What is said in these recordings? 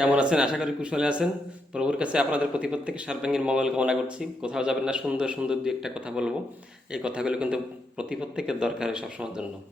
কেমন আছেন? আশা করি কুশলে আছেন। প্রভুর কাছে আপনাদের প্রতি প্রত্যেকে সার্বাঙ্গীন মঙ্গল কামনা করছি। কোথাও যাবেন না, সুন্দর সুন্দর দু একটা কথা বলব। এই কথাগুলো কিন্তু প্রতি প্রত্যেকের দরকার সবসময়ের জন্য।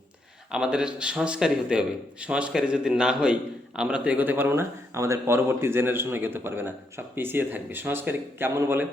আমাদের সংস্কারী হতে হবে। সংস্কারী যদি না হই আমরা তো এগোতে পারব না, আমাদের পরবর্তী জেনারেশন এগোতে পারবে না। সব পিছিয়ে থাকবে। সংস্কারী কেমন বলে?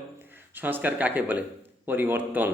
সংস্কার কাকে বলে? পরিবর্তন।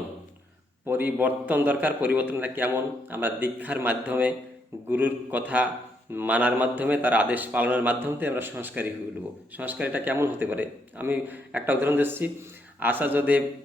পরিবর্তন দরকার, পরিবর্তনটা কেমন? আমরা দীক্ষার মাধ্যমে, গুরুর কথা মানার মাধ্যমে, তার আদেশ পালনের মাধ্যমে আমরা সংস্কারী হয়ে উঠব। সংস্কারীটা কেমন হতে পারে? আমি একটা উদাহরণ দিচ্ছি। আচার্যদেব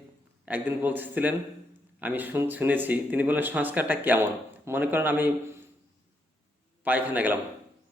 একদিন বলছিলেন আমি শুন- শুনেছি, তিনি বললেন, সংস্কারটা কেমন? মনে করেন আমি পায়খানা গেলাম।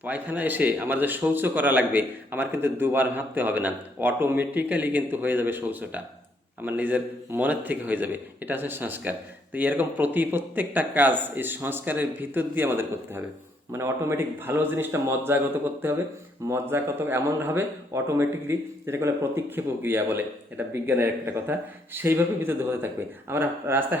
পায়খানা এসে আমার যে শৌচ করা লাগবে, আমার কিন্তু দুবার ভাবতে হবে না। অটোমেটিক্যালি কিন্তু হয়ে যাবে শৌচটা। আমার নিজের মনের থেকে হয়ে যাবে। এটা হচ্ছে সংস্কার। তো এরকম প্রতি প্রত্যেকটা কাজ এই সংস্কারের ভিতর দিয়ে আমাদের করতে হবে। মানে অটোমেটিক ভালো জিনিসটা মজ্জাগত করতে হবে। মজ্জাগত এমন হবে অটোমেটিকলি যেটাকে বলে প্রতিক্ষেপ ক্রিয়া বলে, এটা বিজ্ঞানের একটা কথা, সেইভাবে ভিতরে হতে থাকবে। আমরা রাস্তায়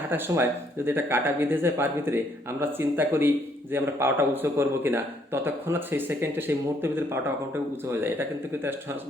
হাঁটার সময় যদি এটা কাটা বেঁধে যায় পার ভিতরে, আমরা চিন্তা করি যে আমরা পাওটা উঁচু করব কিনা, ততক্ষণাৎ সেই সেকেন্ডে সেই মুহূর্তের ভিতরে পাওটা অকাউন্টে উঁচু হয়ে যায়। এটা কিন্তু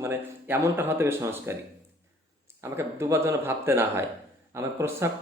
মানে এমনটা হতে হবে সংস্কারী। আমাকে দুবার যেন ভাবতে না হয়, আমাকে প্রস্রাব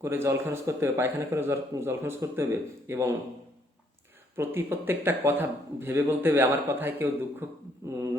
করে জল খরচ করতে হবে, পায়খানা করে জল জল খরচ করতে হবে এবং প্রতি প্রত্যেকটা কথা ভেবে বলতে হবে, আমার কথায় কেউ দুঃখ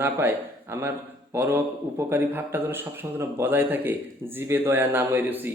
না পায়। আমার পর উপকারী ভাবটা যেন সবসময় যেন বজায় থাকে, জীবে দয়া নামে রুচি,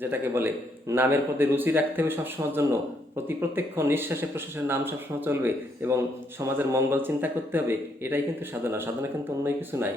যেটাকে বলে। নামের প্রতি রুচি রাখতে হবে সবসময়ের জন্য। প্রতি প্রত্যেক নিঃশ্বাসে প্রশ্বাসের নাম সবসময় চলবে এবং সমাজের মঙ্গল চিন্তা করতে হবে, এটাই কিন্তু সাধনা। সাধনা কিন্তু অন্য কিছু নাই।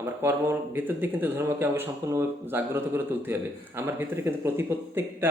আমার কর্মর ভিতর দিয়ে কিন্তু ধর্মকে আমাকে সম্পূর্ণভাবে জাগ্রত করে তুলতে হবে। আমার ভিতরে কিন্তু প্রতি প্রত্যেকটা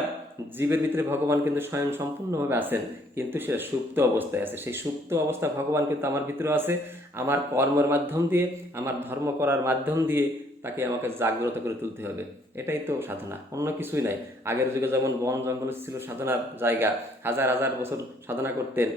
জীবের ভিতরে ভগবান কিন্তু স্বয়ং সম্পূর্ণভাবে আছেন, কিন্তু সেটা সুপ্ত অবস্থায় আছে। সেই সুপ্ত অবস্থা ভগবান কিন্তু আমার ভিতরে আছে। আমার কর্মের মাধ্যম দিয়ে, আমার ধর্ম করার মাধ্যম দিয়ে তাকে আমাকে জাগ্রত করে তুলতে হবে। এটাই তো সাধনা, অন্য কিছুই নাই। আগের যুগে যেমন বন জঙ্গল ছিল সাধনার জায়গা, হাজার হাজার বছর সাধনা করতেন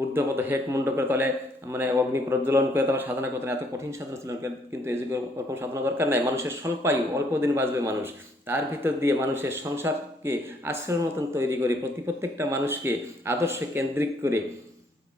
ঊর্ধ্বপদ হেট মুন্ড করে তলে মানে অগ্নি প্রজ্বলন করে তারপর সাধনা করতেন এত কঠিন সাধনা ছিল কিন্তু এই যুগে ওরকম সাধনা দরকার নাই। মানুষের স্বল্পায়ু, অল্প দিন বাঁচবে মানুষ। তার ভিতর দিয়ে মানুষের সংসারকে আশ্রয়ের মতন তৈরি করে প্রতি প্রত্যেকটা মানুষকে আদর্শে কেন্দ্রিক করে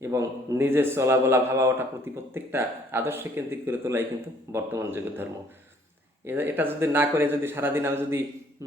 এবং নিজের চলাবলা ভাবা ওটা প্রতি প্রত্যেকটা আদর্শে কেন্দ্রিক করে তোলাই কিন্তু বর্তমান যুগের ধর্ম। এটা যদি না করে, যদি সারাদিন আমি যদি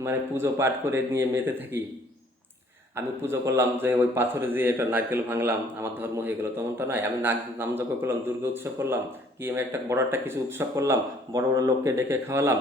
মানে পুজো পাঠ করে নিয়ে মেতে থাকি আমি পুজো করলাম যে ওই পাথরে দিয়ে একটা নারকেল ভাঙলাম, আমার ধর্ম হয়ে গেল, তেমনটা নয়। আমি নাক নামযজ্ঞ করলাম, দুর্গা উৎসব করলাম, কি আমি একটা বড় একটা কিছু উৎসব করলাম, বড় বড় লোককে ডেকে খাওয়ালাম,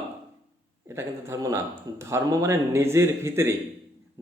এটা কিন্তু ধর্ম না। ধর্ম মানে নিজের ভিতরে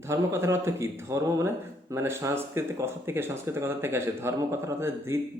ধর্ম কথার অর্থ কি? ধর্ম মানে মানে সংস্কৃত কথা থেকে সংস্কৃত কথা থেকে আসে। ধর্ম কথার অর্থ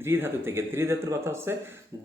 ধৃ ধাতু থেকে। ধৃ ধাতুর কথা হচ্ছে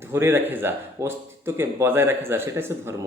ধরে রাখে যা, অস্তিত্বকে বজায় রাখে যা, সেটাই হচ্ছে ধর্ম।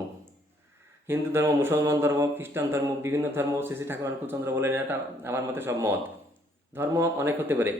হিন্দু ধর্ম, মুসলমান ধর্ম, খ্রিস্টান ধর্ম, বিভিন্ন ধর্ম শ্রী ঠাকুর অনুকূলচন্দ্র বলেন, এটা আমার মতে সব মত। ধর্ম অনেক হতে পারে,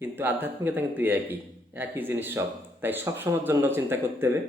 কিন্তু আধ্যাত্মিকতা কিন্তু একই একই জিনিস সব। তাই সব সময়ের জন্য চিন্তা করতে হবে।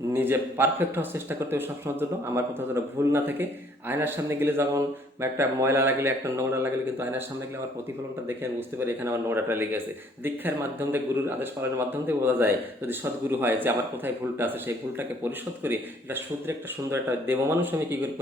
নিজে পারফেক্ট হওয়ার চেষ্টা করতে হবে সবসময়ের জন্য। আমার কোথাও যেন ভুল না থাকে আয়নার সামনে গেলে যেমন একটা ময়লা লাগলে, একটা নোংরা লাগলে কিন্তু আয়নার সামনে গেলে আমার প্রতিফলনটা দেখে আমি বুঝতে পারি এখানে আমার নোংরাটা লেগে আছে। দীক্ষার মাধ্যম দিয়ে, গুরুর আদেশ পালনের মাধ্যম দিয়ে বোঝা যায়, যদি সদ্গুরু হয় যে আমার কোথায় ভুলটা আছে, সেই ভুলটাকে পরিশোধ করে, এটা শুদ্র একটা সুন্দর একটা দেব মানুষ আমি কী করে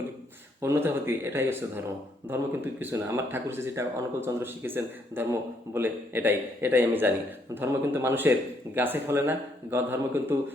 পরি- হতে এটাই হচ্ছে ধর্ম। ধর্ম কিন্তু কিছু না। আমার ঠাকুর যেটা অনুকূল চন্দ্র শিখেছেন ধর্ম বলে এটাই এটাই আমি জানি। ধর্ম কিন্তু মানুষের গাছে ফলে না ধর্ম কিন্তু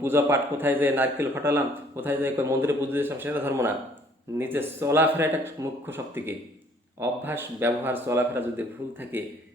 পূজা পাঠ কোথায় যায় নারকেল ফাটালাম, কোথায় কই মন্দিরে পুজো দিয়েছিলাম, সেটা ধর্ম না। নিজের চলাফেরা এটা মুখ্য সব থেকে অভ্যাস, ব্যবহার, চলাফেরা যদি ভুল থাকে,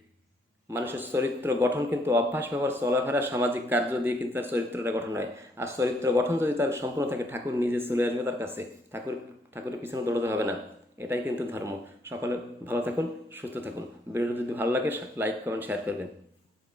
মানুষের চরিত্র গঠন কিন্তু অভ্যাস, ব্যবহার, চলাফেরা, সামাজিক কার্য দিয়ে কিন্তু তার চরিত্রটা গঠন হয়। আর চরিত্র গঠন যদি তার সম্পূর্ণ থাকে, ঠাকুর নিজে চলে আসবে তার কাছে। ঠাকুর ঠাকুরের পিছনে দৌড়াতে হবে না। এটাই কিন্তু ধর্ম। সকলে ভালো থাকুন, সুস্থ থাকুন। ভিডিওটা যদি ভালো লাগে, লাইক, কমেন্ট শেয়ার করবেন।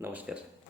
নমস্কার।